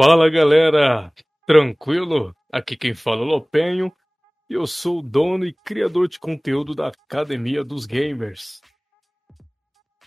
Fala galera, tranquilo? Aqui quem fala é o Lopenho e eu sou o dono e criador de conteúdo da Academia dos Gamers.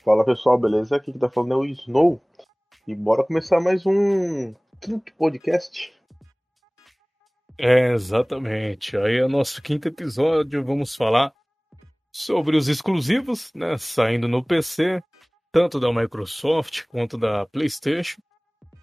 Fala pessoal, beleza? Aqui que tá falando é o Snow e bora começar mais um quinto podcast. É, exatamente. Aí é nosso quinto episódio, vamos falar sobre os exclusivos, né, saindo no PC, tanto da Microsoft quanto da PlayStation.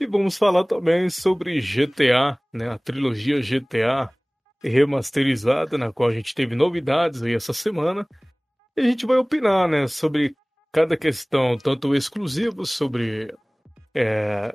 E vamos falar também sobre GTA, né, a trilogia GTA remasterizada, na qual a gente teve novidades aí essa semana. E a gente vai opinar, né, sobre cada questão, tanto exclusivo sobre é,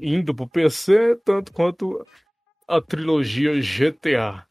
indo para o PC, tanto quanto a trilogia GTA.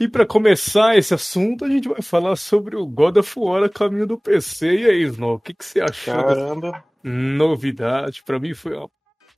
E para começar esse assunto, a gente vai falar sobre o God of War a caminho do PC. E aí, Snow, o que, que você achou Caramba. novidade? Para mim foi uma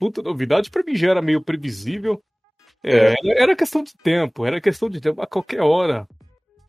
puta novidade, para mim já era meio previsível. É, é. Era questão de tempo, era questão de tempo. A qualquer hora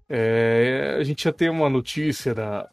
é, a gente ia ter uma notícia da,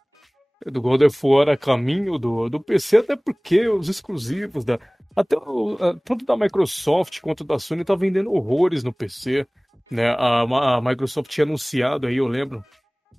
do God of War a caminho do, do PC, até porque os exclusivos, da, até o, tanto da Microsoft quanto da Sony, tá vendendo horrores no PC. Né? A, a Microsoft tinha anunciado aí, eu lembro,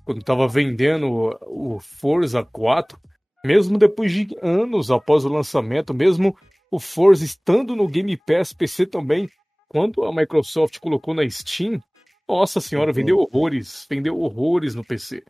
quando estava vendendo o, o Forza 4, mesmo depois de anos após o lançamento, mesmo o Forza estando no Game Pass PC também, quando a Microsoft colocou na Steam, nossa senhora, vendeu uhum. horrores, vendeu horrores no PC.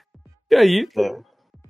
E aí, é.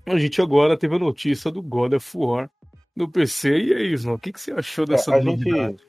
a gente agora teve a notícia do God of War no PC. E é isso, o que, que você achou dessa a novidade? Gente,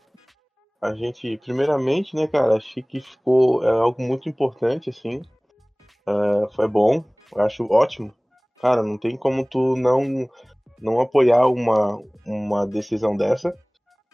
a gente, primeiramente, né, cara, achei que ficou é, algo muito importante, assim. É, foi bom, acho ótimo. Cara, não tem como tu não, não apoiar uma, uma decisão dessa.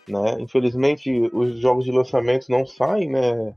Né? Infelizmente, os jogos de lançamento não saem né,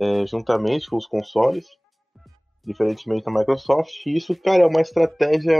é, juntamente com os consoles, diferentemente da Microsoft. E isso, cara, é uma estratégia.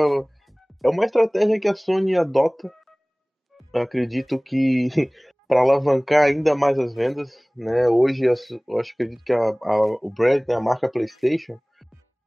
É uma estratégia que a Sony adota. Eu acredito que para alavancar ainda mais as vendas, né? Hoje eu acho acredito que a, a, o brand, né, a marca PlayStation,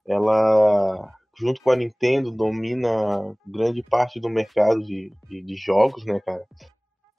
ela junto com a Nintendo domina grande parte do mercado de, de, de jogos, né, cara?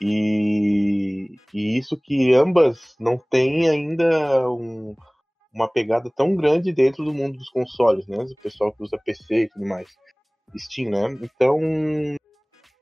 E, e isso que ambas não têm ainda um, uma pegada tão grande dentro do mundo dos consoles, né? O pessoal que usa PC e tudo mais. Steam, né? Então,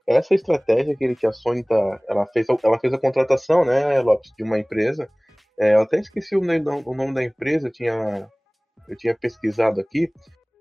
essa estratégia que, que a Sony tá, ela fez, ela fez a contratação, né, Lopes, de uma empresa. É, eu até esqueci o nome, o nome da empresa, eu tinha, eu tinha pesquisado aqui,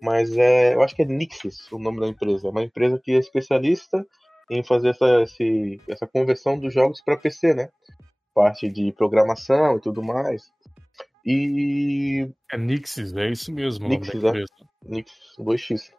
mas é, eu acho que é Nixis o nome da empresa. É uma empresa que é especialista em fazer essa, esse, essa conversão dos jogos para PC, né? Parte de programação e tudo mais. E. É Nixis, é isso mesmo. Nixis, é. Nixis 2x.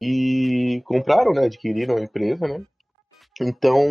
E compraram, né? Adquiriram a empresa, né? Então.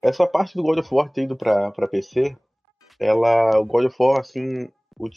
Essa parte do God of War ter ido pra, pra PC, ela. O God of War, assim.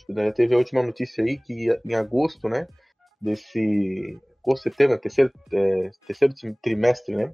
Né, teve a última notícia aí que em agosto, né? Desse agosto, setembro, terceiro, é, terceiro trimestre, né?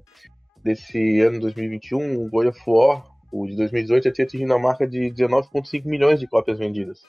Desse ano 2021, o God of War, o de 2018, já tinha atingido a marca de 19,5 milhões de cópias vendidas.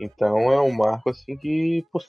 Então é um marco assim que, poxa,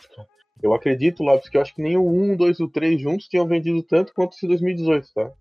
eu acredito, Lopes, que eu acho que nem o 1, 2 e o 3 juntos tinham vendido tanto quanto esse 2018, tá?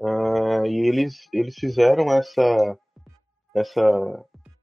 Uh, e eles, eles fizeram essa. essa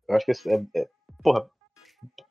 eu acho que é, é, porra,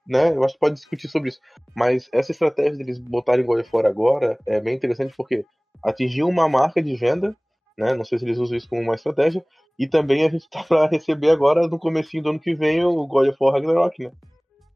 né? Eu acho que pode discutir sobre isso. Mas essa estratégia deles botarem God of War agora é bem interessante porque atingiu uma marca de venda, né? Não sei se eles usam isso como uma estratégia. E também a gente tá para receber agora no comecinho do ano que vem o God War Ragnarok, né?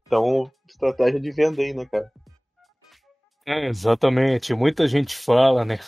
Então, estratégia de venda aí, né, cara? É, exatamente. Muita gente fala, né?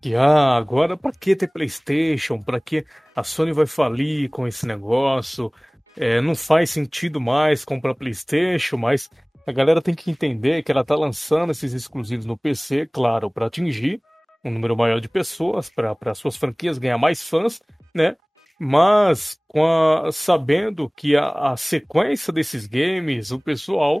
Que ah, agora para que ter PlayStation? Para que a Sony vai falir com esse negócio? É, não faz sentido mais comprar PlayStation, mas a galera tem que entender que ela está lançando esses exclusivos no PC, claro, para atingir um número maior de pessoas, para suas franquias ganhar mais fãs, né? Mas com a, sabendo que a, a, sequência desses games, o pessoal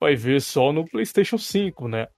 vai ver só no PlayStation 5, né?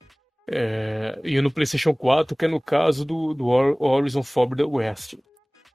É, e no PlayStation 4, que é no caso do, do Horizon Forbidden West.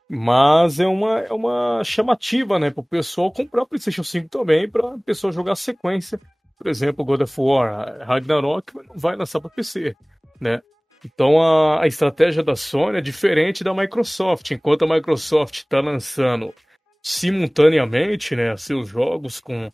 Mas é uma, é uma chamativa, né, para o pessoal comprar o PlayStation 5 também, para a pessoa jogar sequência. Por exemplo, God of War, Ragnarok não vai lançar para PC, né? Então a, a estratégia da Sony é diferente da Microsoft. Enquanto a Microsoft está lançando simultaneamente, né, seus jogos com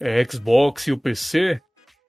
é, Xbox e o PC,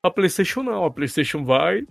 a PlayStation não. A PlayStation vai,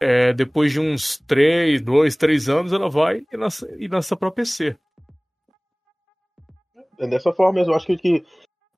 é, depois de uns 3, 2, 3 anos, ela vai e lança, e lança para PC. É dessa forma mesmo, eu acho que,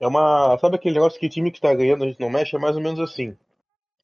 é uma. Sabe aquele negócio que time que tá ganhando a gente não mexe? É mais ou menos assim.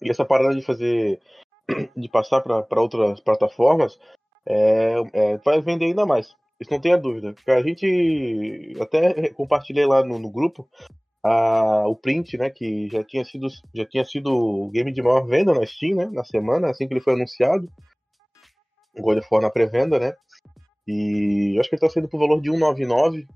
E essa parada de fazer. de passar para outras plataformas é, é, vai vender ainda mais. Isso não tenha dúvida. A gente até compartilhei lá no, no grupo a, o print, né, que já tinha sido já tinha sido o game de maior venda na Steam, né, na semana, assim que ele foi anunciado. O God of War na pré-venda, né? E eu acho que ele está saindo por valor de 199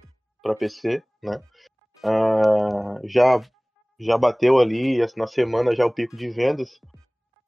para PC, né? Ah, já já bateu ali na semana já o pico de vendas.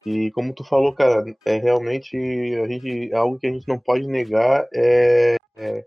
E como tu falou, cara, é realmente a gente algo que a gente não pode negar é, é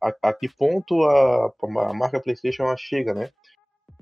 a, a, que ponto a, a marca PlayStation chega, né?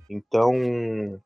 Então,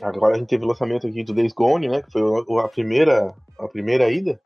agora a gente teve o lançamento aqui do Days Gone, né? Que foi a primeira, a primeira ida,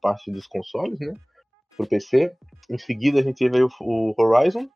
parte dos consoles, né? Pro PC. Em seguida a gente teve o, o Horizon,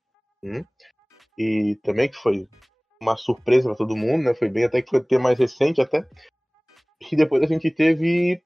hum, e também que foi uma surpresa para todo mundo, né? Foi bem até que foi ter mais recente até. E depois a gente teve.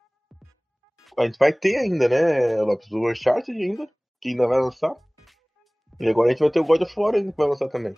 A gente vai ter ainda, né, Lopes? O Uncharted ainda, que ainda vai lançar. E agora a gente vai ter o God of War ainda que vai lançar também.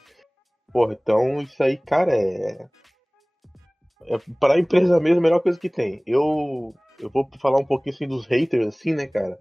Porra, então isso aí, cara, é. é para a empresa mesmo, a melhor coisa que tem. Eu, eu vou falar um pouquinho assim dos haters, assim, né, cara?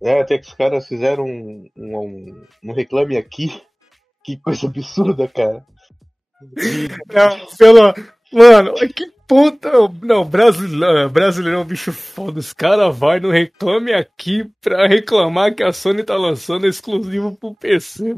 É, até que os caras fizeram um, um, um reclame aqui. Que coisa absurda, cara. Não, pela... Mano, que puta. Não, brasileiro, brasileiro é um bicho foda. Os caras vai no Reclame Aqui pra reclamar que a Sony tá lançando exclusivo pro PC.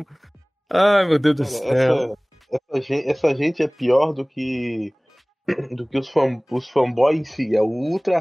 Ai, meu Deus do céu. Essa gente, essa gente é pior do que do que os, fan, os fanboys em si. É o ultra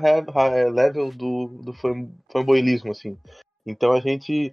level do, do fan, fanboylismo, assim. Então a gente.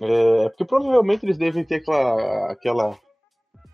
É, porque provavelmente eles devem ter aquela, aquela,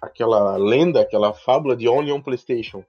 aquela lenda, aquela fábula de Only on PlayStation.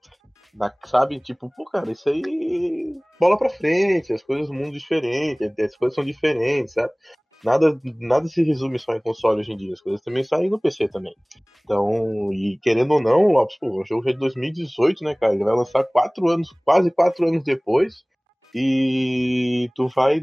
Da, sabe? Tipo, pô, cara, isso aí. bola pra frente, as coisas do mundo diferentes, as coisas são diferentes, sabe? nada, nada se resume só em console hoje em dia, as coisas também saem no PC também. Então, e querendo ou não, Lopes, pô, o jogo é de 2018, né, cara? Ele vai lançar quatro anos, quase quatro anos depois, e tu vai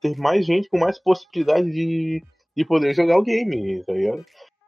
ter mais gente com mais possibilidade de, de poder jogar o game, tá ligado?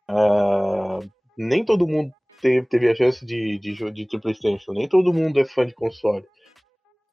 Uh, nem todo mundo teve, teve a chance de, de, de, de PlayStation, nem todo mundo é fã de console.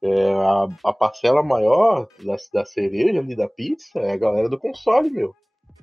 É, a, a, parcela maior da, da cereja ali da pizza é a galera do console, meu.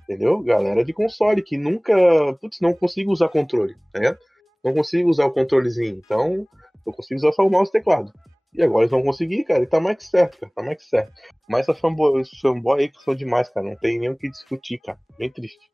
Entendeu? Galera de console que nunca. Putz, não consigo usar controle, né? Não consigo usar o controlezinho. Então, eu consigo usar só o mouse e teclado. E agora eles vão conseguir, cara. E tá mais que certo, cara. Tá mais que certo. Mas essa fanboy, fanboy aí que são demais, cara. Não tem nem o que discutir, cara. Bem triste.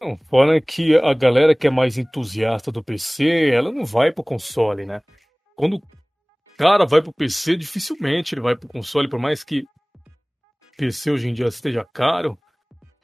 Não, fora que a galera que é mais entusiasta do PC, ela não vai pro console, né? Quando cara vai pro PC, dificilmente ele vai pro console, por mais que PC hoje em dia esteja caro.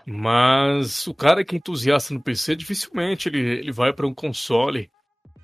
Mas o cara que é entusiasta no PC, dificilmente ele, ele vai para um console.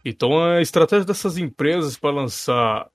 Então a estratégia dessas empresas para lançar.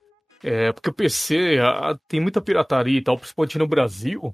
É, porque o PC a, tem muita pirataria e tal, principalmente no Brasil.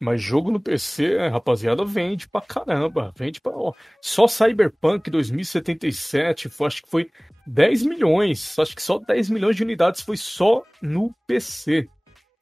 Mas jogo no PC, rapaziada, vende pra caramba. Vende pra. Ó, só Cyberpunk 2077, foi, acho que foi 10 milhões. Acho que só 10 milhões de unidades foi só no PC.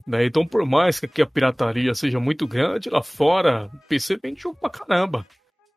Né? Então, por mais que aqui a pirataria seja muito grande, lá fora, o PC vende jogo pra caramba.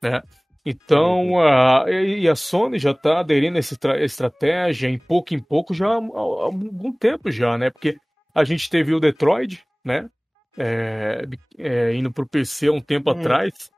Né? Então, a, e a Sony já está aderindo a essa estratégia em pouco em pouco já há, algum tempo já, né? Porque a gente teve o Detroit, né? é, é, indo pro PC há um tempo uhum. atrás.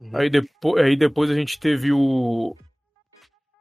Uhum. Aí, depo aí depois a gente teve o.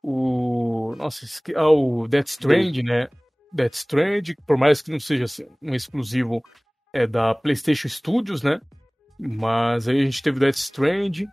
O. Nossa, ah, o Death Strand, né? Death Strand, por mais que não seja assim, um exclusivo é da PlayStation Studios, né? Mas aí a gente teve Death Strand.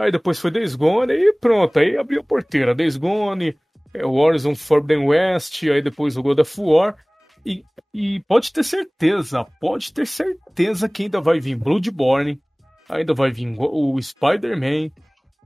Aí depois foi Days Gone e pronto, aí abriu a porteira. Days Gone, é, Horizon Forbidden West, aí depois o God of War. E, e pode ter certeza, pode ter certeza que ainda vai vir Bloodborne, ainda vai vir o Spider-Man,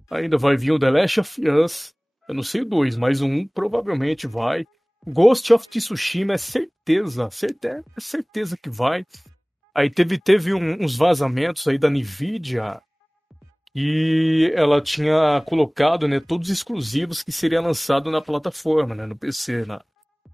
ainda vai vir o The Last of Us. Eu não sei o 2, mas o 1 um provavelmente vai. Ghost of Tsushima é certeza, certeza, é certeza que vai. Aí teve, teve um, uns vazamentos aí da Nvidia e ela tinha colocado né, todos os exclusivos que seria lançado na plataforma, né, no PC, na,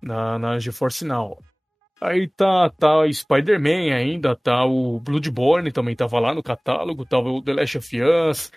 na, na GeForce Now. Aí tá, tá Spider-Man ainda, tá o Bloodborne também tava lá no catálogo, tava o The Last of Us,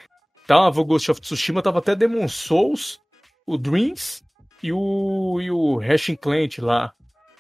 tava o Ghost of Tsushima, tava até Demon Souls, o Dreams e o, e o Hashing Clank lá.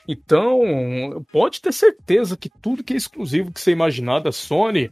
Então, pode ter certeza que tudo que é exclusivo que você imaginar da Sony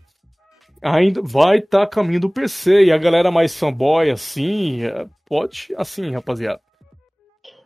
ainda vai estar tá caminho do PC. E a galera mais fanboy, assim, é, pode, assim, rapaziada.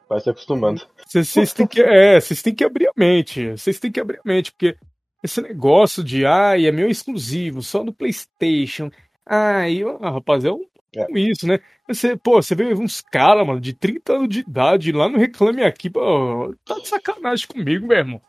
Vai se acostumando. Vocês têm que, é, vocês têm que abrir a mente. Vocês têm que abrir a mente, porque esse negócio de, ai, é meu exclusivo, só no PlayStation. Ai, ah, rapaz, é um é. isso, né? Você, pô, você vê uns caras, mano, de 30 anos de idade lá no Reclame Aqui, pô, tá de sacanagem comigo, meu irmão.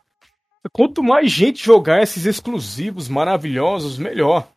Quanto mais gente jogar esses exclusivos maravilhosos, melhor.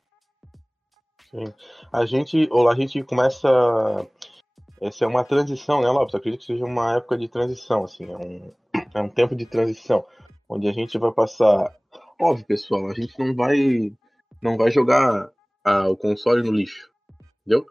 Sim. A gente, ou a gente começa essa é uma transição, né, Lopes? Eu acredito que seja uma época de transição, assim, é um, é um tempo de transição, onde a gente vai passar. Óbvio, pessoal, a gente não vai não vai jogar a, o console no lixo, entendeu?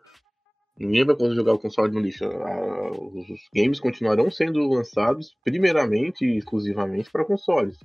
Ninguém vai poder jogar o console no lixo. A, os games continuarão sendo lançados primeiramente e exclusivamente para consoles,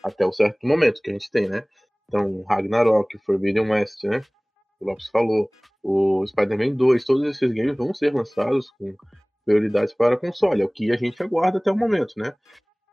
até o certo momento que a gente tem, né? Então, Ragnarok, Forbidden West, né? O Lopes falou o Spider-Man 2, todos esses games vão ser lançados com prioridades para console, é o que a gente aguarda até o momento, né?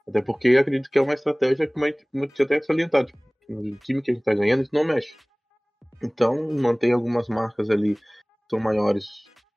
Até porque acredito que é uma estratégia que, eu tinha até salientado, tipo, o time que a gente está ganhando, gente não mexe. Então, mantém algumas marcas ali que são maiores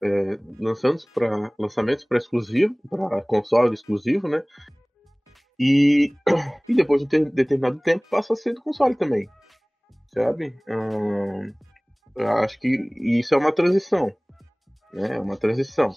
é, lançando para lançamentos para exclusivo, para console exclusivo, né? E, e depois de um determinado tempo passa a ser do console também, sabe? Hum, eu acho que isso é uma transição. Né? É uma transição.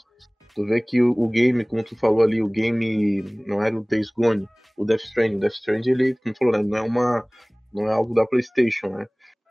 Tu vê que o, o, game, como tu falou ali, o game não era o Days Gone, o Death Stranding. O Death Stranding, ele, como tu falou, né? não é uma. não é algo da Playstation, né?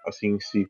Assim em si.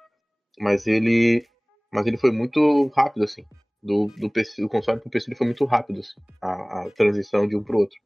Mas ele. Mas ele foi muito rápido, assim. Do, do, PC, do console pro PC ele foi muito rápido, assim, a, a transição de um pro outro.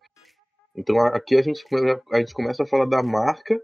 Então aqui a gente, a gente começa a falar da marca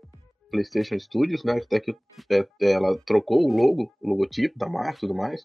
PlayStation Studios, né? Até que é, ela trocou o logo, o logotipo da marca e tudo mais.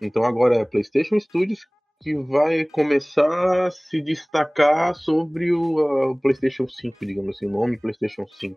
Então agora é PlayStation Studios que vai começar a se destacar sobre o, o PlayStation 5, digamos assim, o nome PlayStation 5.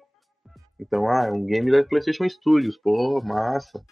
Então, ah, é um game da PlayStation Studios, pô, massa,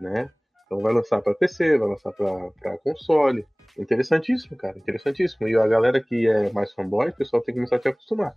né? Então vai lançar para PC, vai lançar para console. Interessantíssimo, cara, interessantíssimo. E a galera que é mais fanboy, o pessoal tem que começar a se acostumar.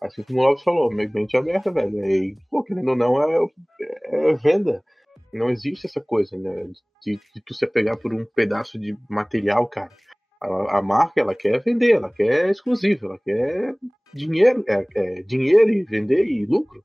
Assim como o Lopes falou, mente aberta, velho. E, pô, querendo ou não, é, é venda. Não existe essa coisa, né? De, de tu se pegar por um pedaço de material, cara. A, a, marca, ela quer vender, ela quer exclusivo, ela quer dinheiro, é, é, dinheiro e vender e lucro.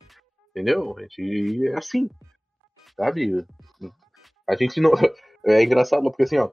Entendeu? A gente é assim. Sabe? A gente não. É engraçado, porque assim, ó.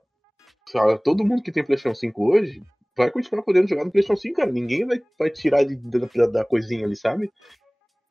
Todo mundo que tem PlayStation 5 hoje vai continuar podendo jogar no PlayStation 5, cara. Ninguém vai, vai tirar de, da, da coisinha ali, sabe?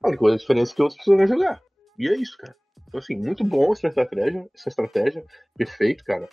A única diferença é que outras pessoas vão jogar. E é isso, cara. Então, assim, muito bom essa estratégia, essa estratégia. Perfeito, cara.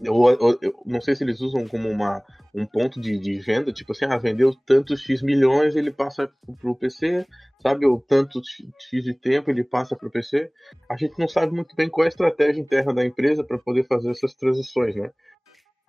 Eu, eu, eu, não sei se eles usam como uma, um ponto de, de venda, tipo assim, ah, vendeu tantos X milhões, ele passa pro PC, sabe? Ou tanto X de tempo ele passa pro PC. A gente não sabe muito bem qual é a estratégia interna da empresa para poder fazer essas transições, né?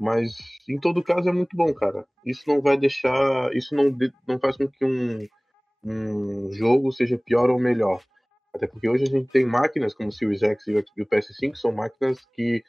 Mas em todo caso é muito bom, cara. Isso não vai deixar. Isso não, não faz com que um, um jogo seja pior ou melhor. Até porque hoje a gente tem máquinas como o Series X e o PS5, são máquinas que,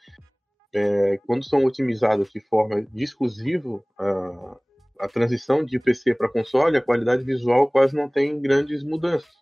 é, quando são otimizadas de forma de exclusivo, a, a transição de PC para console, a qualidade visual quase não tem grandes mudanças,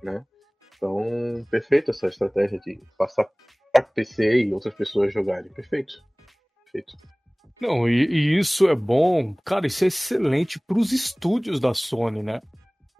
né? Então, perfeito essa estratégia de passar para PC e outras pessoas jogarem. Perfeito. Perfeito. Não, e, e, isso é bom, cara, isso é excelente para os estúdios da Sony, né?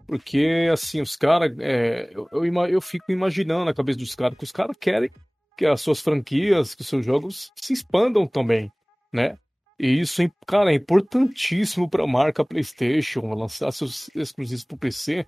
Porque, assim, os caras, é, eu, eu, eu, fico imaginando na cabeça dos caras que os caras querem que as suas franquias, que os seus jogos se expandam também, né? E isso, cara, é importantíssimo para a marca PlayStation lançar seus exclusivos para o PC,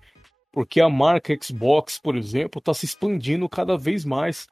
porque a marca Xbox, por exemplo, está se expandindo cada vez mais.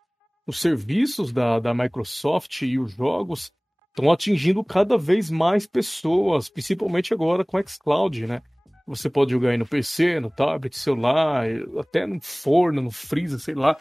Os serviços da, da Microsoft e os jogos estão atingindo cada vez mais pessoas, principalmente agora com xCloud, né? Você pode jogar aí no PC, no tablet, celular, até no forno, no freezer, sei lá.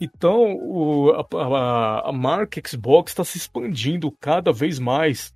Então, o, a, a, marca Xbox está se expandindo cada vez mais.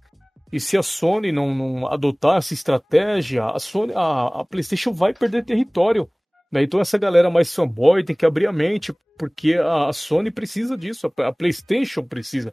E se a Sony não, não adotar essa estratégia, a, Sony, a, a PlayStation vai perder território. Né? Então, essa galera mais fanboy tem que abrir a mente, porque a, a Sony precisa disso, a, a PlayStation precisa.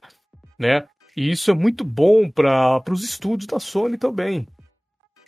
Né? E isso é muito bom para os estúdios da Sony também.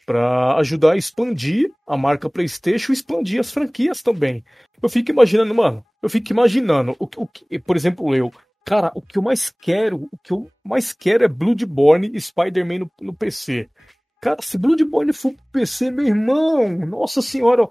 Para ajudar a expandir a marca PlayStation e expandir as franquias também. Eu fico imaginando, mano, eu fico imaginando, o, o, por exemplo, eu, cara, o que eu mais quero, o que eu mais quero é Bloodborne e Spider-Man no, no, PC. Cara, se Bloodborne for pro PC, meu irmão, nossa senhora,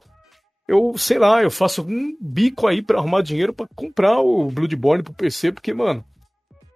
eu, sei lá, eu faço um bico aí para arrumar dinheiro para comprar o Bloodborne pro PC, porque, mano,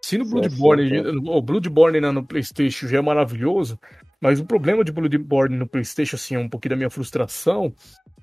se no Bloodborne, é o Bloodborne no PlayStation já é maravilhoso, mas o problema de Bloodborne no PlayStation, assim, é um pouquinho da minha frustração,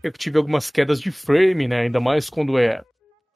é que tive algumas quedas de frame, né? Ainda mais quando é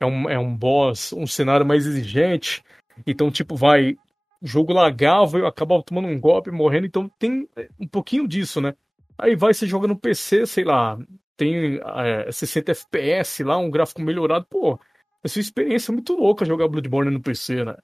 é um, é um boss, um cenário mais exigente. Então, tipo, vai. O jogo lagava, eu acabava tomando um golpe, morrendo. Então tem um pouquinho disso, né? Aí vai, você joga no PC, sei lá, tem é, 60 FPS lá, um gráfico melhorado. Pô, essa experiência é muito louca jogar Bloodborne no PC, né?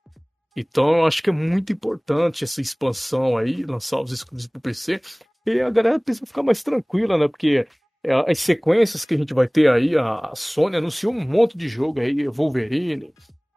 Então eu acho que é muito importante essa expansão aí, lançar os exclusivos pro PC. E a galera precisa ficar mais tranquila, né? Porque é, as sequências que a gente vai ter aí, a Sony anunciou um monte de jogo aí, Wolverine,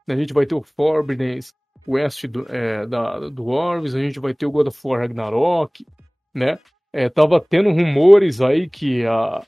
a gente vai ter o Forbidden West do, é, da, do Orvis, a gente vai ter o God of War Ragnarok, né? É, tava tendo rumores aí que a,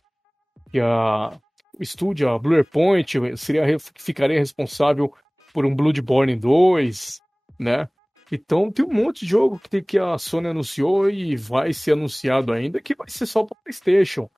que a o estúdio, a Bluepoint, seria, ficaria responsável por um Bloodborne 2, né? Então tem um monte de jogo que, tem, que a Sony anunciou e vai ser anunciado ainda que vai ser só para PlayStation.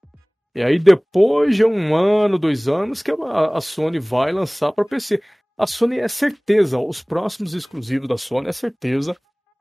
E aí, depois de um ano, dois anos, que a, Sony vai lançar para PC. A Sony é certeza, os próximos exclusivos da Sony é certeza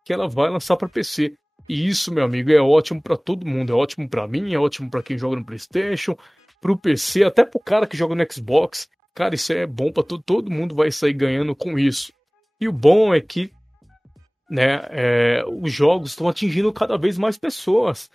que ela vai lançar para PC. E isso, meu amigo, é ótimo para todo mundo. É ótimo para mim, é ótimo para quem joga no PlayStation, para o PC, até para o cara que joga no Xbox. Cara, isso é bom para todo, todo mundo vai sair ganhando com isso. E o bom é que né, é, os jogos estão atingindo cada vez mais pessoas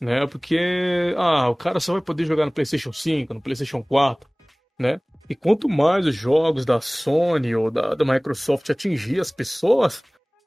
né? Porque ah, o cara só vai poder jogar no PlayStation 5, no PlayStation 4, né? E quanto mais os jogos da Sony ou da, da Microsoft atingir as pessoas,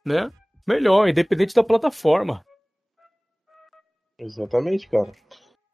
né? Melhor, independente da plataforma. Exatamente, cara.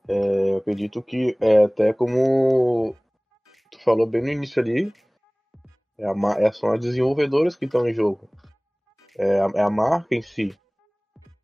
É, eu acredito que é até como tu falou bem no início ali, é a, é, são as desenvolvedoras que estão em jogo. É a, é a marca em si.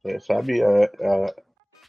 É, sabe? É, é,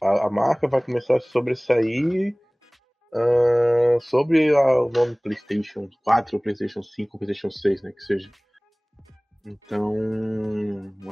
a, a marca vai começar a sobressair uh, sobre a, o nome PlayStation 4, PlayStation 5, PlayStation 6, né? Que seja. Então,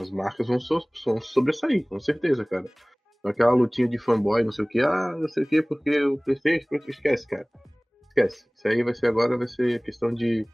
as marcas vão, so, vão sobressair, com certeza, cara. Aquela lutinha de fanboy, não sei o que, ah, não sei o que, porque o PlayStation, esquece, cara. Esquece. Isso aí vai ser agora, vai ser questão de.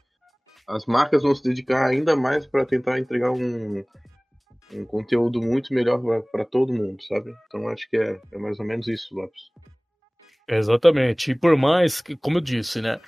As marcas vão se dedicar ainda mais para tentar entregar um, um conteúdo muito melhor para todo mundo, sabe? Então acho que é, é mais ou menos isso, Lopes. Exatamente. E por mais que, como eu disse, né?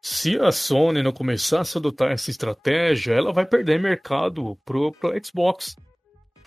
Se a Sony não começasse a adotar essa estratégia, ela vai perder mercado pro, pro Xbox.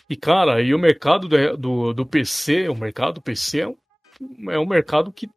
E, cara, e o mercado do, do, do PC, o mercado do PC é um, é um mercado que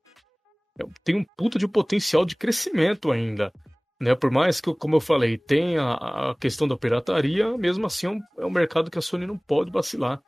é, tem um puta de potencial de crescimento ainda. Né? Por mais que, como eu falei, tenha a questão da pirataria, mesmo assim é um, é um mercado que a Sony não pode vacilar.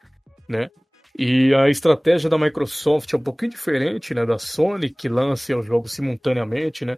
Né? E a estratégia da Microsoft é um pouquinho diferente né, da Sony, que lança os jogos simultaneamente, né?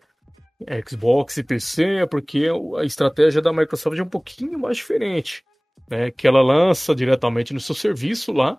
Xbox e PC, porque a estratégia da Microsoft é um pouquinho mais diferente. Né, que ela lança diretamente no seu serviço lá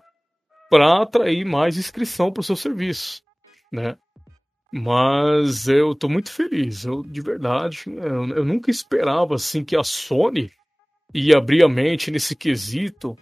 para atrair mais inscrição para o seu serviço. Né? Mas eu tô muito feliz, eu de verdade, eu, eu nunca esperava assim que a Sony ia abrir a mente nesse quesito,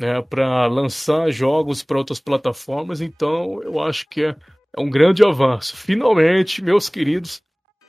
né, para lançar jogos para outras plataformas, então eu acho que é, é um grande avanço. Finalmente, meus queridos,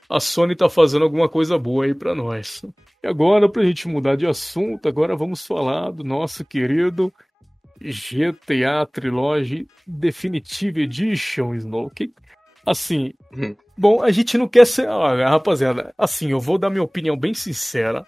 a Sony tá fazendo alguma coisa boa aí para nós. E agora, pra gente mudar de assunto, agora vamos falar do nosso querido GTA Trilogy Definitive Edition, Snow. Que, Assim, hum. bom, a gente não quer ser. Rapaziada, assim, eu vou dar minha opinião bem sincera,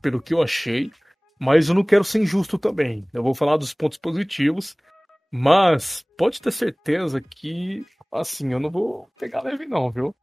pelo que eu achei, mas eu não quero ser injusto também. Eu vou falar dos pontos positivos, mas pode ter certeza que, assim, eu não vou pegar leve, não, viu?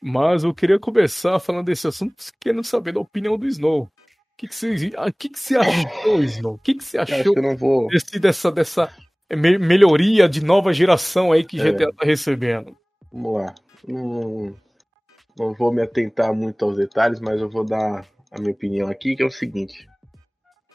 Mas eu queria começar falando desse assunto, querendo saber da opinião do Snow. O que, que, você, que, que você achou, Snow? O que, que você achou que vou... desse, dessa, dessa melhoria de nova geração aí que GTA é. tá recebendo? Vamos lá. Não, não vou me atentar muito aos detalhes, mas eu vou dar a minha opinião aqui, que é o seguinte.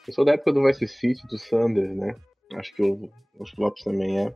Eu sou da época do Vice City, do Sanders, né? Acho que o, os Flops também é.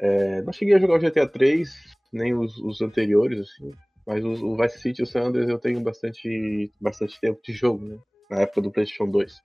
é. Não cheguei a jogar o GTA 3, nem os, os anteriores, assim. Mas o, o Vice City e o Sanders eu tenho bastante, bastante tempo de jogo, né? Na época do PlayStation 2.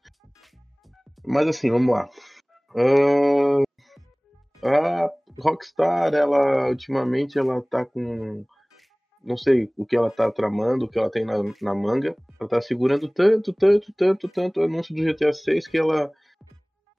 Mas assim, vamos lá. Uh, Rockstar, ela ultimamente ela tá com não sei o que ela tá tramando, o que ela tem na, na manga. Ela tá segurando tanto, tanto, tanto, tanto o anúncio do GTA 6 que ela.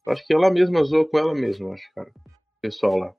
Acho que ela mesma zoou com ela mesma, acho, cara. O pessoal lá.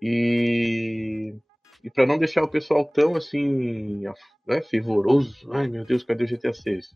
E. E pra não deixar o pessoal tão assim. Né, fervoroso. Ai meu Deus, cadê o GTA 6?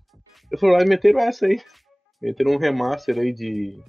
Eu fui lá e meteram essa aí. Meteram um remaster aí de.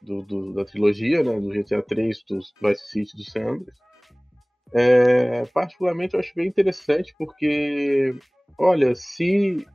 Do, do da trilogia, né? Do GTA 3, do Vice City do San Andreas. É, particularmente eu acho bem interessante porque, olha, se,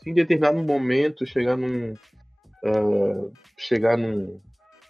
se em determinado momento chegar num, uh, chegar num,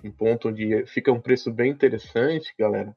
num, ponto onde fica um preço bem interessante, galera,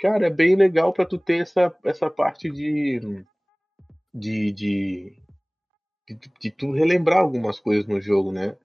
cara, é bem legal para tu ter essa, essa parte de, de, de, de, de tu relembrar algumas coisas no jogo, né?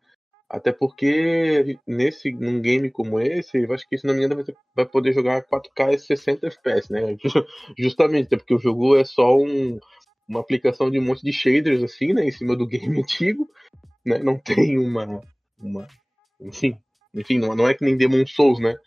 Até porque nesse num game como esse, eu acho que se não me engano vai poder jogar 4K e 60 FPS, né? Justamente, porque o jogo é só um, uma aplicação de um monte de shaders assim, né, em cima do game antigo, né? Não tem uma uma enfim, enfim, não, não é que nem Demon Souls, né?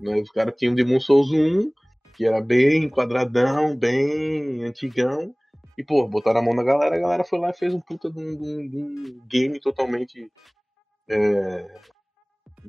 Os caras tinham Demon Souls 1, que era bem quadradão, bem antigão, e pô, botaram a mão na galera, a galera foi lá e fez um puta de um, de um, de um game totalmente é,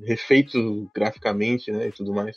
refeito graficamente, né, e tudo mais.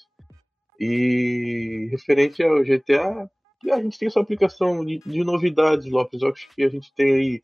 E referente ao GTA, a gente tem essa aplicação de, de novidades, Lopes. Eu acho que a gente tem aí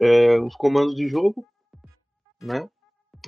é, os comandos de jogo, né?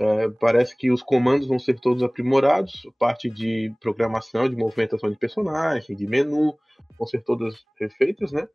É, parece que os comandos vão ser todos aprimorados, parte de programação, de movimentação de personagem, de menu, vão ser todas refeitas, né?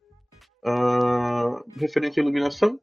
Uh, referente à iluminação,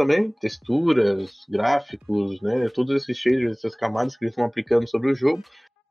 também, texturas, gráficos, né, todos esses shaders, essas camadas que eles estão aplicando sobre o jogo,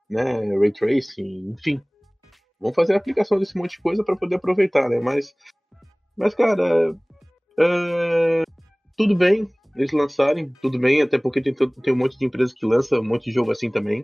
né, ray tracing, enfim. Vamos fazer a aplicação desse monte de coisa para poder aproveitar, né? Mas, mas cara, é, tudo bem eles lançarem, tudo bem, até porque tem, tem um monte de empresas que lança um monte de jogo assim também,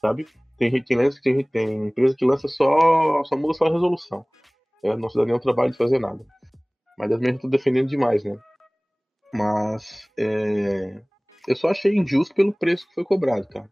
sabe? Tem gente que lança, tem, tem empresa que lança só, só muda só a resolução. É, não se dá nenhum trabalho de fazer nada. Mas eu mesmo tô defendendo demais, né? Mas é, eu só achei injusto pelo preço que foi cobrado, cara.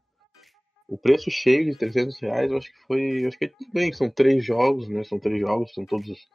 O preço cheio de 300 reais, eu acho que foi. acho que é tudo bem, são três jogos, né? São três jogos, são todos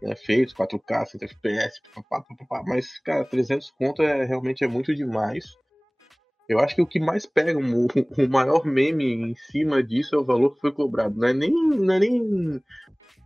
né, feitos, 4K, 100 FPS, mas, cara, 300 conto é, realmente é muito demais. Eu acho que o que mais pega, o, o maior meme em cima disso é o valor que foi cobrado. Não é nem, não é nem, não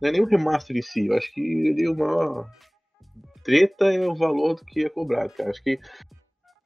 é nem o remaster em si. Eu acho que ele é o maior, treta é o valor do que é cobrado, cara. Acho que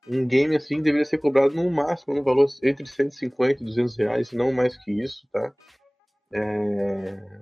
um game assim deveria ser cobrado no máximo no valor entre 150 e 200 reais, não mais que isso, tá? É...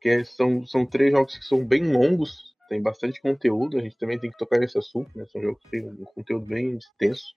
Que são, são três jogos que são bem longos, tem bastante conteúdo, a gente também tem que tocar nesse assunto, né? São jogos que têm um conteúdo bem extenso,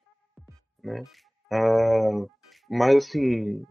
né? Ah, mas assim,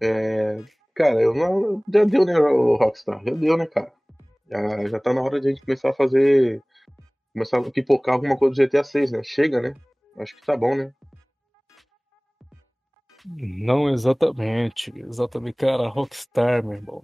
é... cara, eu não... já deu, né, Rockstar? Já deu, né, cara? Já, já tá na hora de a gente começar a fazer. Começar a pipocar alguma coisa do GTA 6, né? Chega, né? Acho que tá bom, né? Não exatamente. Exatamente. Cara, a Rockstar, meu irmão.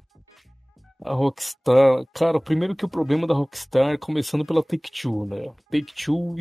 A Rockstar. Cara, primeiro que o problema da Rockstar é começando pela Take-Two, né? Take-Two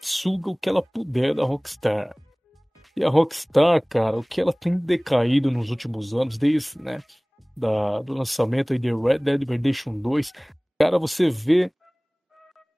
suga o que ela puder da Rockstar. E a Rockstar, cara, o que ela tem decaído nos últimos anos, desde, né? Da, do lançamento aí de Red Dead Redemption 2, cara, você vê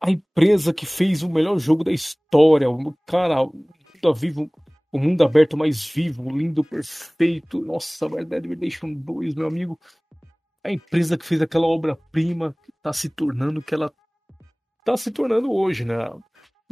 a empresa que fez o melhor jogo da história, cara, o mundo vivo, o mundo aberto mais vivo, lindo, perfeito. Nossa, Red Dead Redemption 2, meu amigo. A empresa que fez aquela obra-prima tá se tornando o que ela tá se tornando hoje, né?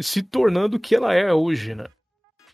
Se tornando o que ela é hoje, né?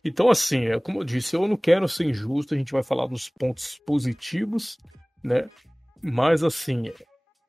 Então, assim, é como eu disse, eu não quero ser injusto, a gente vai falar dos pontos positivos né? Mas assim,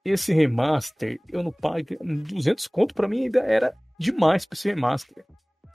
esse remaster, eu não pago 200 conto, para mim ainda era demais para esse remaster.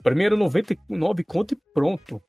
Para mim era 99 conto e pronto.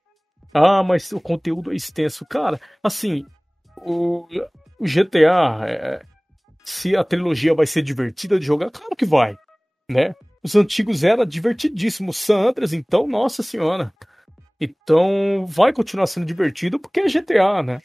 Ah, mas o conteúdo é extenso. Cara, assim, o, o GTA, é, se a trilogia vai ser divertida de jogar, claro que vai, né? Os antigos era divertidíssimo. San Andreas, então, nossa senhora. Então, vai continuar sendo divertido porque é GTA, né?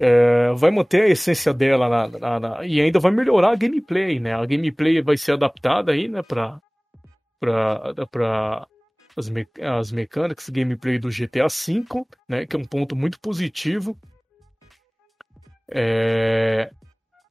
É, vai manter a essência dela na, na, na, e ainda vai melhorar a gameplay, né? A gameplay vai ser adaptada aí, né, pra, pra, pra as, me, as mecânicas, gameplay do GTA V, né, que é um ponto muito positivo. É,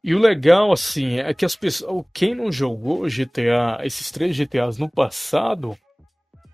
e o legal, assim, é que as pessoas, quem não jogou GTA, esses três GTAs no passado,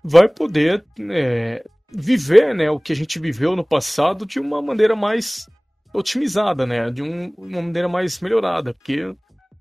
vai poder é, viver, né, o que a gente viveu no passado de uma maneira mais otimizada, né? De um, uma maneira mais melhorada. Porque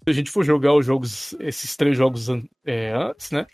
se a gente for jogar os jogos, esses três jogos é, antes, né?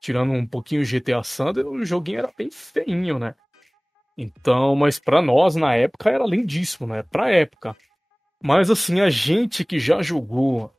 Tirando um pouquinho o GTA Thunder, o joguinho era bem feinho, né? Então, mas para nós na época era lindíssimo, né? Pra época. Mas assim, a gente que já jogou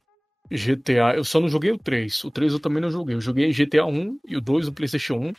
GTA, eu só não joguei o 3. O 3 eu também não joguei. Eu joguei GTA 1 e o 2 no PlayStation 1.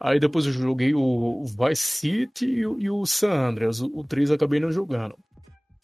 Aí depois eu joguei o Vice City e o, e o San Andreas. O, o 3 eu acabei não jogando.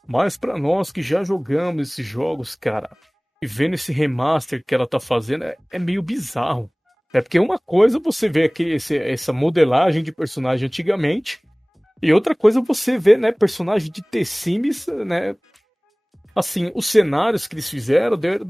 Mas para nós que já jogamos esses jogos, cara, e vendo esse remaster que ela tá fazendo, é, é meio bizarro. É porque uma coisa você vê aqui esse, essa modelagem de personagem antigamente, e outra coisa você vê, né, personagem de The Sims, né? Assim, os cenários que eles fizeram deram,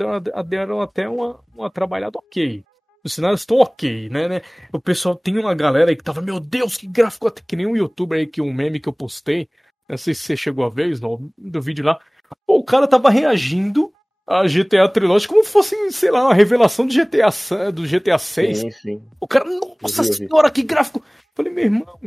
deram até uma, uma trabalhada ok. Os cenários estão ok, né, né? O pessoal tem uma galera aí que tava, meu Deus, que gráfico, até que nem um youtuber aí, que um meme que eu postei, não sei se você chegou a ver, não, do vídeo lá. Pô, o cara tava reagindo a GTA Trilogy como fosse, sei lá, uma revelação do GTA, do GTA 6. Sim, sim. O cara, nossa senhora, que gráfico! falei, meu irmão,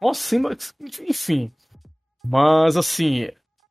nossa, enfim. Mas, assim,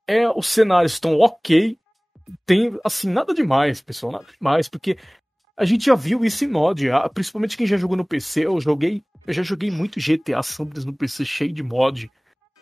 é, os cenários estão ok. Tem, assim, nada demais, pessoal, nada demais, porque a gente já viu isso em mod, principalmente quem já jogou no PC. Eu joguei, eu já joguei muito GTA Sanders no PC cheio de mod,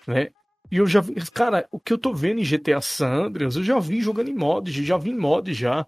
né? E eu já vi, cara, o que eu tô vendo em GTA San Andreas, eu já vi jogando em mod, já vi em mod já,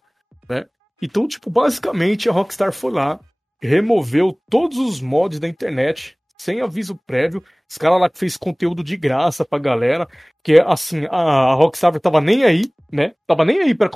né? Então, tipo, basicamente a Rockstar foi lá, removeu todos os mods da internet, sem aviso prévio. Os caras lá que fez conteúdo de graça pra galera, que é assim, a Rockstar tava nem aí, né? Tava nem aí pra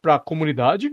pra comunidade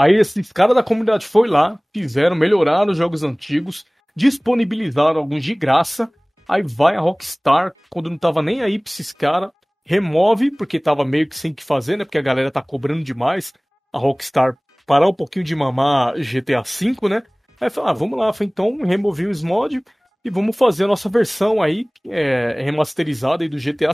Aí esses caras da comunidade foi lá, fizeram, melhoraram os jogos antigos, disponibilizaram alguns de graça. Aí vai a Rockstar, quando não tava nem aí pra esses caras, remove, porque tava meio que sem que fazer, né? Porque a galera tá cobrando demais. A Rockstar parar um pouquinho de mamar GTA V, né? Aí fala, ah, vamos lá, então removi os mods e vamos fazer a nossa versão aí, é, remasterizada aí do GTA,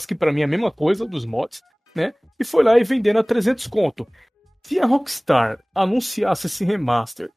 que para mim é a mesma coisa dos mods, né? E foi lá e vendendo a 300 conto. Se a Rockstar anunciasse esse remaster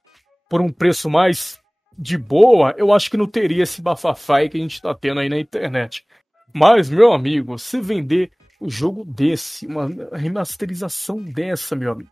por um preço mais de boa, eu acho que não teria esse bafafá que a gente tá tendo aí na internet. Mas, meu amigo, se vender um jogo desse, uma remasterização dessa, meu amigo,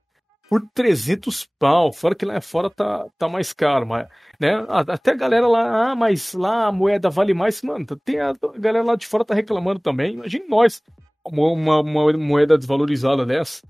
por 300 pau, fora que lá fora tá, tá mais caro, mas, né? Até a galera lá, ah, mas lá a moeda vale mais, mano, tem a, a galera lá de fora tá reclamando também. Imagine nós, uma, uma moeda desvalorizada dessa?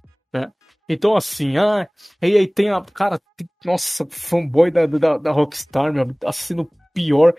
Então, assim, ah, aí, aí tem a. Cara, tem, nossa, fanboy da, da, da Rockstar, meu, tá sendo pior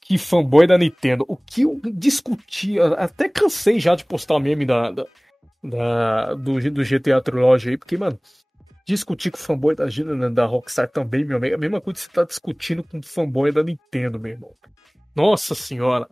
que fanboy da Nintendo. O que eu discuti, até cansei já de postar meme da, da, da do, do GTA Trilogy aí, porque, mano, discutir com fanboy da, da Rockstar também, meu amigo, é a mesma coisa que você tá discutindo com fanboy da Nintendo, meu irmão. Nossa senhora.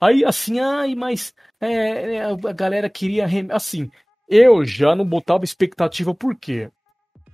Aí, assim, ai, mas é, é a galera queria. Assim, eu já não botava expectativa, por quê?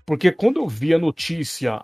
Porque quando eu vi a notícia,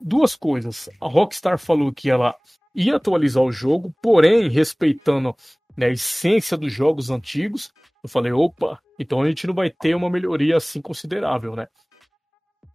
duas coisas. A Rockstar falou que ela ia atualizar o jogo, porém respeitando né, a essência dos jogos antigos. Eu falei, opa, então a gente não vai ter uma melhoria assim considerável, né?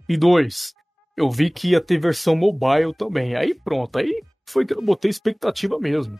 E dois, eu vi que ia ter versão mobile também. Aí pronto, aí foi que eu botei expectativa mesmo,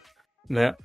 né?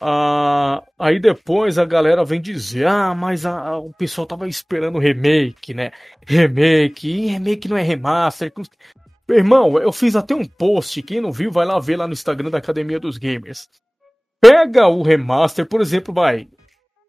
Ah, aí depois a galera vem dizer: ah, mas a, o pessoal tava esperando remake, né? Remake, e remake não é remaster. Irmão, eu fiz até um post. Quem não viu, vai lá ver lá no Instagram da Academia dos Gamers. Pega o remaster, por exemplo, vai.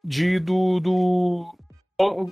De do. do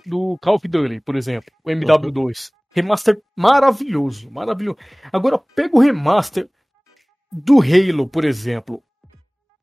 do Call of Duty, por exemplo, o MW2. Remaster maravilhoso, maravilhoso. Agora, pega o remaster do Halo, por exemplo.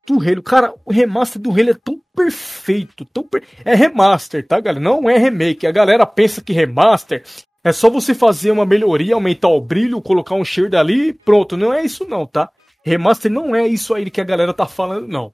Do Halo, cara, o remaster do Halo é tão perfeito, tão per... é remaster, tá, galera? Não é remake. A galera pensa que remaster é só você fazer uma melhoria, aumentar o brilho, colocar um shade ali e pronto. Não é isso não, tá? Remaster não é isso aí que a galera tá falando, não.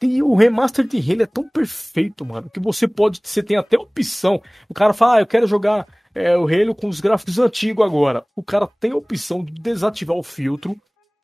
E o remaster de Halo é tão perfeito, mano, que você pode, você tem até opção. O cara fala, ah, eu quero jogar é, o Halo com os gráficos antigos agora. O cara tem a opção de desativar o filtro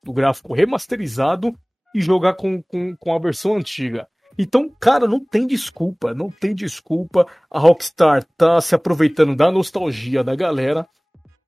do gráfico remasterizado e jogar com, com, com a versão antiga. Então, cara, não tem desculpa, não tem desculpa. A Rockstar tá se aproveitando da nostalgia da galera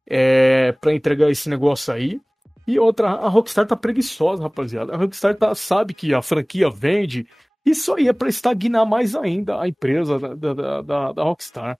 é, para entregar esse negócio aí. E outra, a Rockstar tá preguiçosa, rapaziada. A Rockstar tá, sabe que a franquia vende. Isso aí é pra estagnar mais ainda a empresa da, da, da, da Rockstar.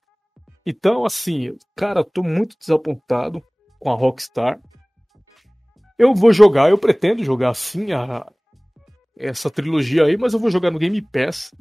Então, assim, cara, tô muito desapontado com a Rockstar. Eu vou jogar, eu pretendo jogar sim a, essa trilogia aí, mas eu vou jogar no Game Pass.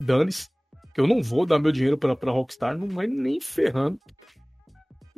Dane-se. Que eu não vou dar meu dinheiro pra, pra Rockstar, não vai nem ferrando.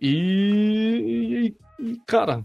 E, e, e cara,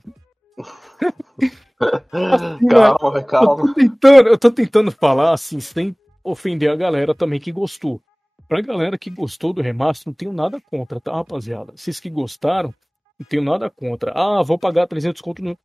assim, calma, calma. Eu tô, tentando, eu tô tentando falar assim, sem ofender a galera também que gostou. Pra galera que gostou do remaster, não tenho nada contra, tá, rapaziada? Vocês que gostaram, não tenho nada contra. Ah, vou pagar 300 conto. No...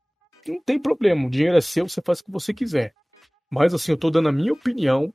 Não tem problema, o dinheiro é seu, você faz o que você quiser. Mas assim, eu tô dando a minha opinião.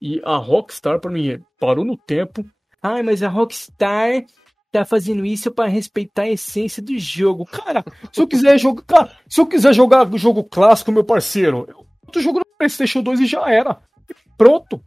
E a Rockstar, pra mim, parou no tempo. Ai, mas a Rockstar tá fazendo isso para respeitar a essência do jogo. Cara, se eu quiser jogar, cara, se eu quiser jogar jogo clássico, meu parceiro, eu tô jogando no PlayStation 2 e já era. E pronto.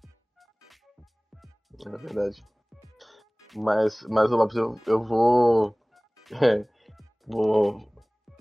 É verdade. Mas, mas Lopes, eu, eu vou é, vou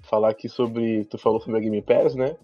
falar aqui sobre, tu falou sobre a Game Pass, né?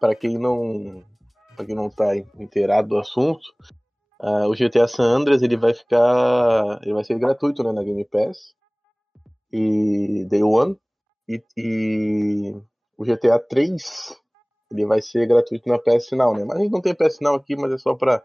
Para quem não para quem não tá inteirado do assunto, Uh, o GTA San Andreas ele vai ficar. Ele vai ser gratuito né, na Game Pass. E Day One. E, e o GTA 3 ele vai ser gratuito na PS Now, né? Mas a gente não tem PS Now aqui, mas é só pra,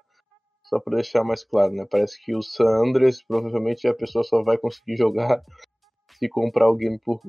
só pra deixar mais claro, né? Parece que o San Andreas provavelmente a pessoa só vai conseguir jogar se comprar o game por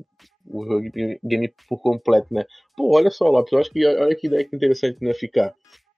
o game por completo, né? Pô, olha só, Lopes, eu acho que olha que ideia que interessante né, ficar.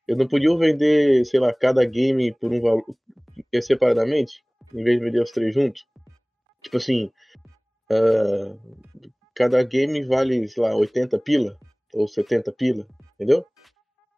Eu não podia vender, sei lá, cada game por um valor separadamente, em vez de vender os três juntos? Tipo assim, uh, cada game vale, sei lá, 80 pila ou 70 pila, entendeu?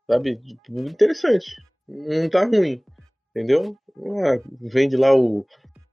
Sabe? Interessante. Não tá ruim, entendeu? Ah, vende lá o,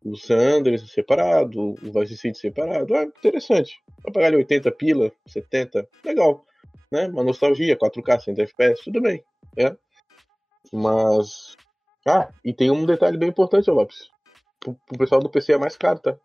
o Sanders separado, o Vice City separado. Ah, interessante. Vai pagar ali 80 pila, 70, legal. Né? Uma nostalgia, 4K, 100 FPS, tudo bem. É. Mas. Ah, e tem um detalhe bem importante, Lopes. Pro, pro pessoal do PC é mais caro, tá?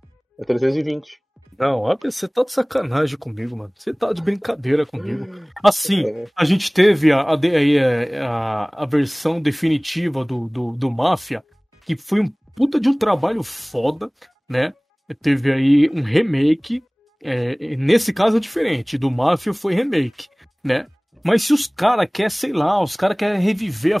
É 320. Não, você tá de sacanagem comigo, mano. Você tá de brincadeira comigo. Assim, é. a gente teve a, a, a, a versão definitiva do, do, do Máfia, que foi um puta de um trabalho foda, né? Teve aí um remake. É, nesse caso é diferente. Do Máfia foi remake, né? Mas se os caras querem, sei lá, os caras querem reviver a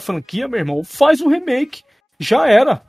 franquia, meu irmão, faz um remake. Já era.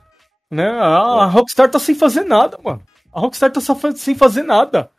Né? A, a Rockstar tá sem fazer nada, mano. A Rockstar tá sem fazer nada.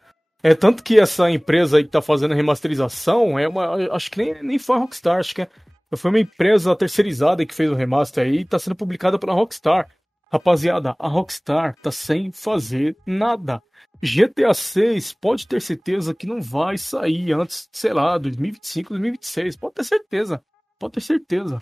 É tanto que essa empresa aí que tá fazendo a remasterização é uma. Acho que nem, nem foi a Rockstar, acho que é, foi uma empresa terceirizada que fez o remaster aí e tá sendo publicada pela Rockstar. Rapaziada, a Rockstar tá sem fazer nada. GTA 6 pode ter certeza que não vai sair antes, sei lá, 2025, 2026. Pode ter certeza. Pode ter certeza.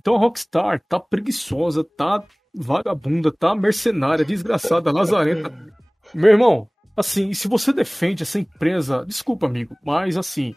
Então a Rockstar tá preguiçosa, tá vagabunda, tá mercenária, desgraçada, lazarenta. Meu irmão, assim, se você defende essa empresa, desculpa, amigo, mas assim,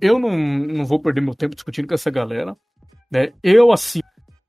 eu não, não vou perder meu tempo discutindo com essa galera. Né? Eu, assim,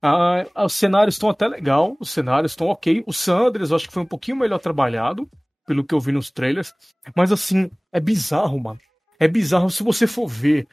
a, a, os cenários estão até legal, os cenários estão ok. O Sanders eu acho que foi um pouquinho melhor trabalhado pelo que eu vi nos trailers. Mas assim, é bizarro, mano. É bizarro se você for ver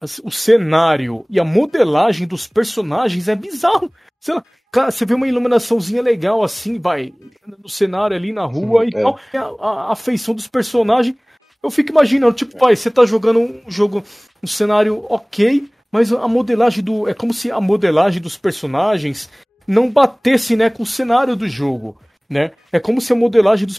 assim, o cenário e a modelagem dos personagens é bizarro. Sei lá, cara, você vê uma iluminaçãozinha legal assim, vai, no cenário ali na rua Sim, e é. tal. A, a, a feição dos personagens. Eu fico imaginando, tipo, vai, você tá jogando um jogo, um cenário ok, mas a modelagem do. É como se a modelagem dos personagens não batesse, né, com o cenário do jogo. né? É como se a modelagem dos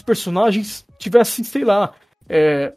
personagens tivesse, sei lá, é,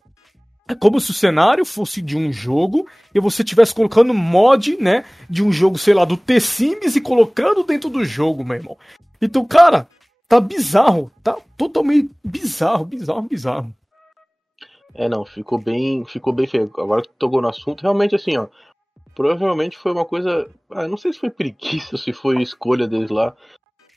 é como se o cenário fosse de um jogo e você estivesse colocando mod, né, de um jogo, sei lá, do T-Sims e colocando dentro do jogo, meu irmão. Então, cara, tá bizarro, tá totalmente bizarro, bizarro, bizarro. É, não, ficou bem, ficou bem feio. Agora que tocou no assunto, realmente assim, ó, provavelmente foi uma coisa, ah, não sei se foi preguiça, se foi escolha deles lá,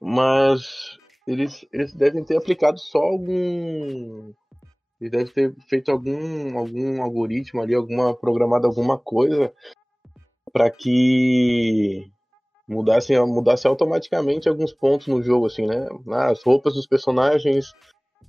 mas eles, eles devem ter aplicado só algum ele deve ter feito algum, algum algoritmo ali, alguma programado alguma coisa para que mudasse, mudasse automaticamente alguns pontos no jogo, assim, né? Ah, as roupas dos personagens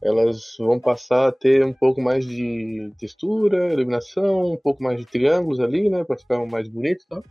elas vão passar a ter um pouco mais de textura, iluminação, um pouco mais de triângulos ali, né, para ficar mais bonito e tal.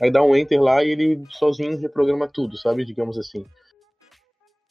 Aí dá um enter lá e ele sozinho reprograma tudo, sabe? Digamos assim.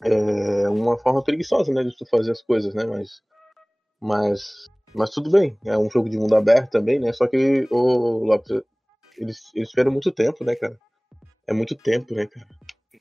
É uma forma preguiçosa, né, de tu fazer as coisas, né? Mas mas, mas tudo bem, é um jogo de mundo aberto também, né? Só que o Lopes, eles, eles esperam muito tempo, né, cara? É muito tempo, né, cara?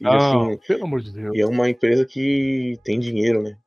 E, ah, assim, pelo amor de Deus. E é uma empresa que tem dinheiro, né?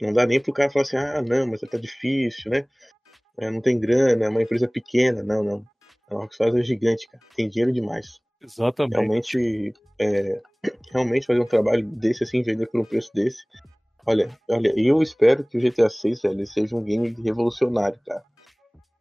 Não dá nem pro cara falar assim, ah, não, mas tá difícil, né? É, não tem grana, é uma empresa pequena. Não, não. A Rockstar é gigante, cara. Tem dinheiro demais. Exatamente. Realmente, é, realmente fazer um trabalho desse assim, vender por um preço desse, Olha, olha, eu espero que o GTA 6 velho, seja um game revolucionário, cara.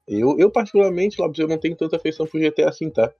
Eu, eu particularmente, lá eu não tenho tanta afeição pro GTA assim, tá?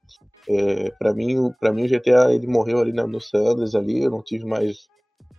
É, para mim, para mim o GTA ele morreu ali no San Andreas ali, eu não tive mais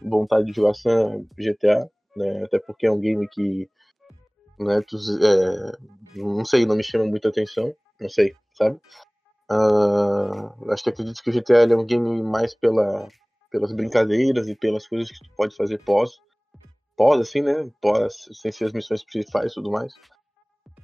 vontade de jogar San GTA, né? Até porque é um game que né, tu, é, não sei, não me chama muita atenção, não sei, sabe? Uh, acho que acredito que o GTA é um game mais pela, pelas brincadeiras e pelas coisas que tu pode fazer pós pós, assim, né? Pós, sem ser as missões principais e tudo mais.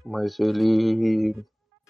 Mas ele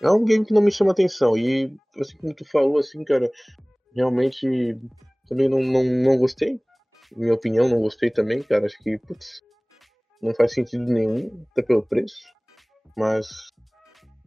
é um game que não me chama atenção. E assim como tu falou, assim, cara, realmente também não, não, não gostei. Minha opinião, não gostei também, cara. Acho que, putz, não faz sentido nenhum, até pelo preço. Mas,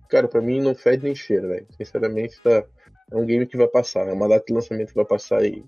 cara, pra mim não fede nem cheira, velho. Sinceramente, tá, é um game que vai passar. É uma data de lançamento que vai passar e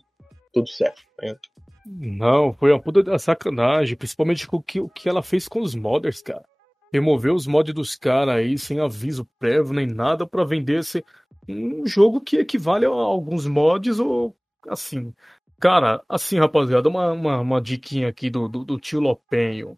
tudo certo. Né? Não, foi uma puta sacanagem, principalmente com o que, o que ela fez com os modders, cara. Removeu os mods dos caras aí sem aviso prévio nem nada para vender esse um jogo que equivale a alguns mods ou assim. Cara, assim, rapaziada, uma, uma, uma diquinha aqui do, do, do tio Lopenho.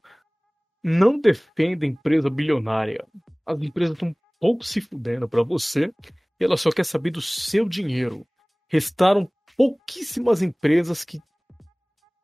Não defenda empresa bilionária. As empresas estão um pouco se fudendo para você e ela só quer saber do seu dinheiro. Restaram pouquíssimas empresas que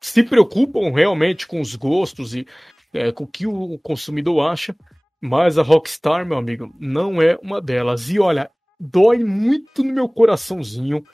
se preocupam realmente com os gostos e é, com o que o consumidor acha, mas a Rockstar, meu amigo, não é uma delas. E olha, dói muito no meu coraçãozinho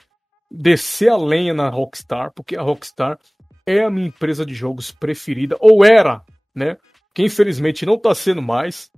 descer a lenha na Rockstar, porque a Rockstar é a minha empresa de jogos preferida, ou era, né? Que infelizmente não tá sendo mais,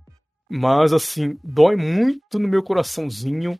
mas assim, dói muito no meu coraçãozinho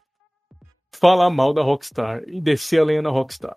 falar mal da Rockstar e descer a lenha na Rockstar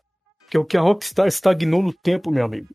que é o que a Rockstar estagnou no tempo, meu amigo.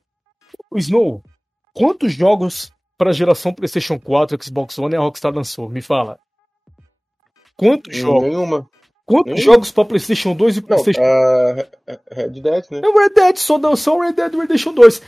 O Snow, quantos jogos para a geração PlayStation 4 e Xbox One a Rockstar lançou? Me fala. Quantos jogos? Nenhuma. Quantos Nenhuma. jogos para PlayStation 2 e PlayStation Não, uh, Red Dead, né? É o Red Dead, só, só o Red Dead Redemption 2.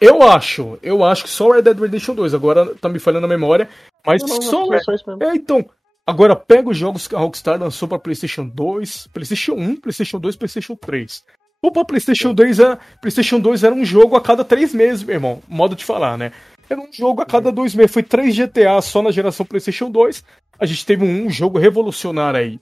Eu acho, eu acho que só o Red Dead Redemption 2, agora tá me falhando a memória, mas não, não, só. Não, é, então, agora pega os jogos que a Rockstar lançou para PlayStation 2, PlayStation 1, PlayStation 2, PlayStation 3. O PlayStation 2, era, PlayStation 2 era um jogo a cada três meses, meu irmão. Modo de falar, né? Era um jogo a cada dois meses. Foi três GTA só na geração PlayStation 2. A gente teve um, jogo revolucionário aí,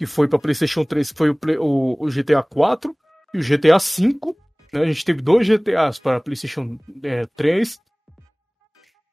que foi para PlayStation 3, que foi o, o, o, GTA 4 e o GTA 5. Né? A gente teve dois GTAs para PlayStation é, 3.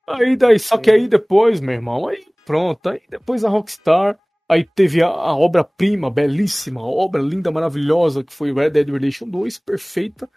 Aí daí, só que aí depois, meu irmão, aí pronto. Aí depois a Rockstar Aí teve a, a obra-prima, belíssima, obra linda, maravilhosa, que foi Red Dead Redemption 2, perfeita.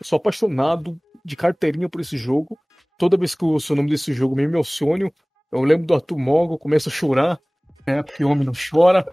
Eu sou apaixonado de carteirinha por esse jogo. Toda vez que eu ouço o nome desse jogo, me emociono. Eu lembro do Arthur Mongo, começo a chorar, né? Porque homem não chora.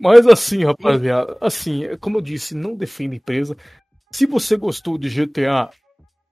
Mas assim, rapaziada, assim, como eu disse, não defenda empresa. Se você gostou de GTA,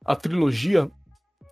a trilogia,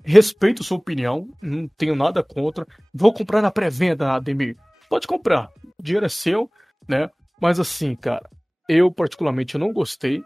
respeito sua opinião, não tenho nada contra. Vou comprar na pré-venda, Ademir pode comprar. O dinheiro é seu, né? Mas assim, cara, eu particularmente não gostei.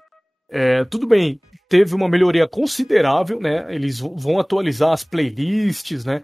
É, tudo bem, teve uma melhoria considerável, né? Eles vão atualizar as playlists, né?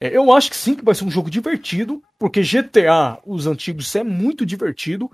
É, eu acho que sim, que vai ser um jogo divertido, porque GTA, os antigos, é muito divertido.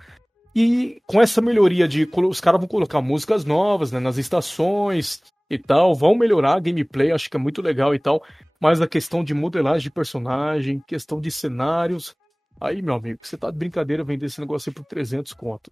E com essa melhoria de. Os caras vão colocar músicas novas né, nas estações e tal, vão melhorar a gameplay, acho que é muito legal e tal. Mas a questão de modelagem de personagem, questão de cenários. Aí, meu amigo, você tá de brincadeira vender esse negócio aí por 300 conto.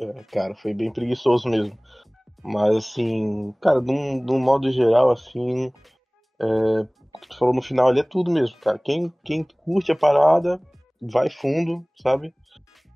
É, cara, foi bem preguiçoso mesmo. Mas, assim, cara, de um, modo geral, assim, é, que tu falou no final ali é tudo mesmo, cara. Quem, quem curte a parada, vai fundo, sabe?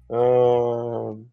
Uh,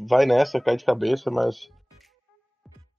vai nessa, cai de cabeça, mas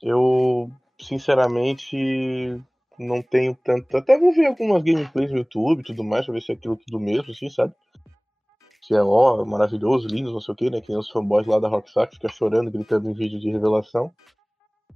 eu, sinceramente, não tenho tanto. Até vou ver algumas gameplays no YouTube e tudo mais, pra ver se é aquilo tudo mesmo, assim, sabe? que é ó, maravilhoso, lindo, não sei o que, né? Que nem os fanboys lá da Rockstar fica chorando, gritando em vídeo de revelação.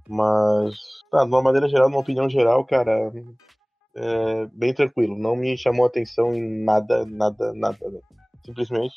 Mas, tá, de uma maneira geral, numa opinião geral, cara, é bem tranquilo. Não me chamou atenção em nada, nada, nada. Né? Simplesmente.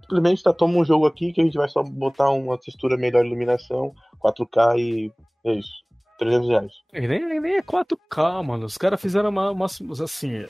Simplesmente tá, toma um jogo aqui que a gente vai só botar uma textura melhor iluminação, 4K e é isso. 300 reais. Nem, nem é 4K, mano. Os caras fizeram uma, uma, assim,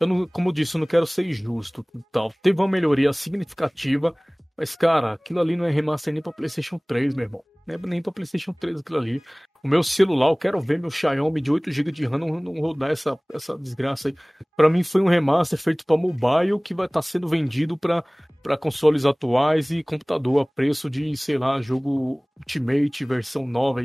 eu não, como eu disse, eu não quero ser injusto tal. Teve uma melhoria significativa, mas, cara, aquilo ali não é remaster nem pra PlayStation 3, meu irmão. Não é nem pra PlayStation 3 aquilo ali. O meu celular, eu quero ver meu Xiaomi de 8GB de RAM não, não rodar essa, essa desgraça aí. Pra mim foi um remaster feito pra mobile que vai estar tá sendo vendido pra, pra consoles atuais e computador a preço de, sei lá, jogo Ultimate, versão nova,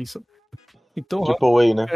isso. Então, Triple A, né?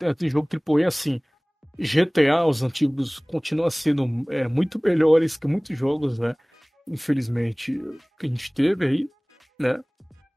É, tem jogo AAA assim. GTA, os antigos, continuam sendo é, muito melhores que muitos jogos, né? Infelizmente, que a gente teve aí, né?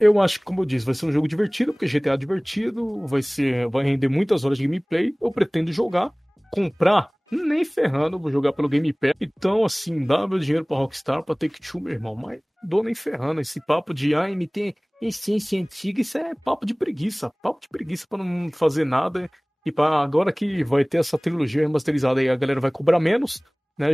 Eu acho que, como eu disse, vai ser um jogo divertido, porque GTA é divertido, vai ser, vai render muitas horas de gameplay. Eu pretendo jogar, comprar, nem ferrando, vou jogar pelo Game Pass. Então, assim, dá meu dinheiro pra Rockstar, pra Take-Two, meu irmão, mas dou nem ferrando. Esse papo de, ah, MT essência antiga, isso é papo de preguiça, papo de preguiça para não fazer nada e para agora que vai ter essa trilogia remasterizada aí, a galera vai cobrar menos, né?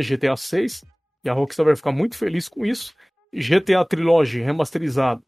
GTA 6. E a Rockstar vai ficar muito feliz com isso. GTA Trilogy remasterizado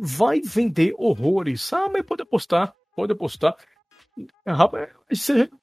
vai vender horrores. Ah, mas pode apostar, pode apostar. É,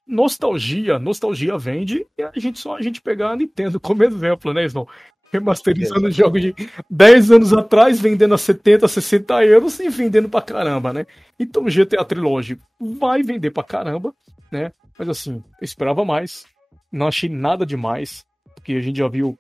nostalgia, nostalgia vende e a gente só a gente pegar a Nintendo como exemplo, né, Snow? remasterizando jogos de 10 anos atrás, vendendo a 70, 60 euros e vendendo pra caramba, né? Então o GTA Trilogy vai vender pra caramba, né? Mas assim, eu esperava mais. Não achei nada demais, porque a gente já viu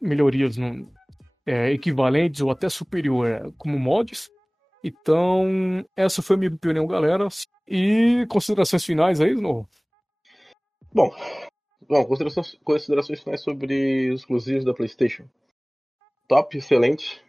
melhorias no, é, equivalentes ou até superior é, como mods. Então, essa foi a minha opinião, galera. E considerações finais aí, novo? Bom, Bom, considerações, considerações finais sobre os exclusivos da PlayStation. Top, excelente.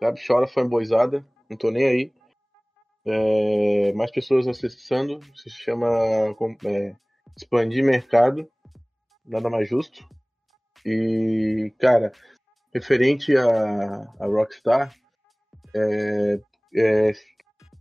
Gabi chora fanboyzada, não tô nem aí. É, mais pessoas acessando, se chama é, expandir mercado, nada mais justo. E, cara, referente a, a Rockstar, é, é,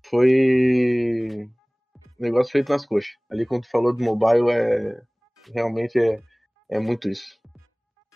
foi negócio feito nas coxas. Ali, quando tu falou do mobile, é realmente é, é muito isso.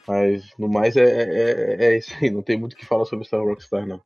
Mas no mais é, é, é isso aí, não tem muito o que falar sobre essa Rockstar, não.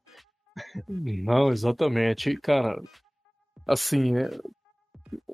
Não, exatamente. Cara, assim, é...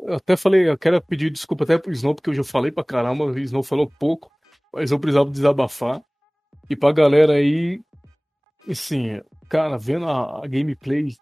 eu até falei, eu quero pedir desculpa até pro Snow, porque eu já falei pra caramba, o Snow falou pouco, mas eu precisava desabafar. E pra galera aí, assim, cara, vendo a, a gameplay,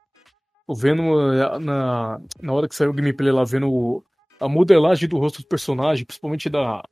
vendo eh, na, na hora que saiu o gameplay lá, vendo a modelagem do rosto do personagem, principalmente da.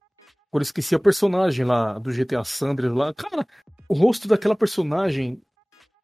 Agora esqueci a personagem lá do GTA Sanders lá. Cara, o rosto daquela personagem.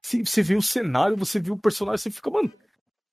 Se você vê o cenário, você viu o personagem, você fica, mano.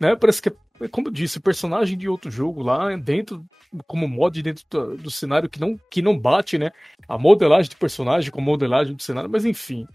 Né? Parece que é, como eu disse, personagem de outro jogo lá, dentro, como mod dentro do, do cenário que não, que não bate, né? A modelagem de personagem com a modelagem do cenário, mas enfim.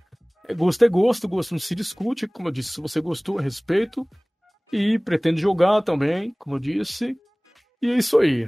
É gosto é gosto, gosto não se discute. Como eu disse, se você gostou, respeito. E pretendo jogar também, como eu disse. E é isso aí.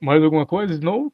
Mais alguma coisa? Não?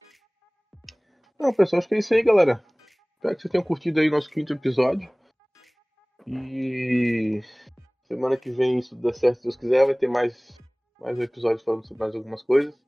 Não, pessoal, acho que é isso aí, galera. Espero que vocês tenham curtido aí o nosso quinto episódio. E semana que vem, se der certo, se Deus quiser, vai ter mais, mais um episódio falando sobre mais algumas coisas.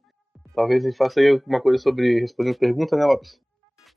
Talvez a gente faça aí alguma coisa sobre respondendo pergunta, né, Lopes?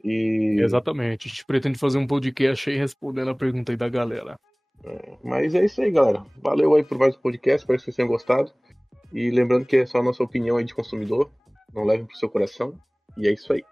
E... Exatamente. A gente pretende fazer um podcast aí respondendo a pergunta aí da galera. É, mas é isso aí, galera. Valeu aí por mais um podcast, espero que vocês tenham gostado. E lembrando que é só a nossa opinião aí de consumidor. Não levem pro seu coração. E é isso aí.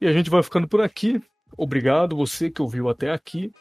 E a gente vai ficando por aqui. Obrigado você que ouviu até aqui.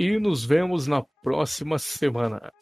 E nos vemos na próxima semana.